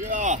Yeah.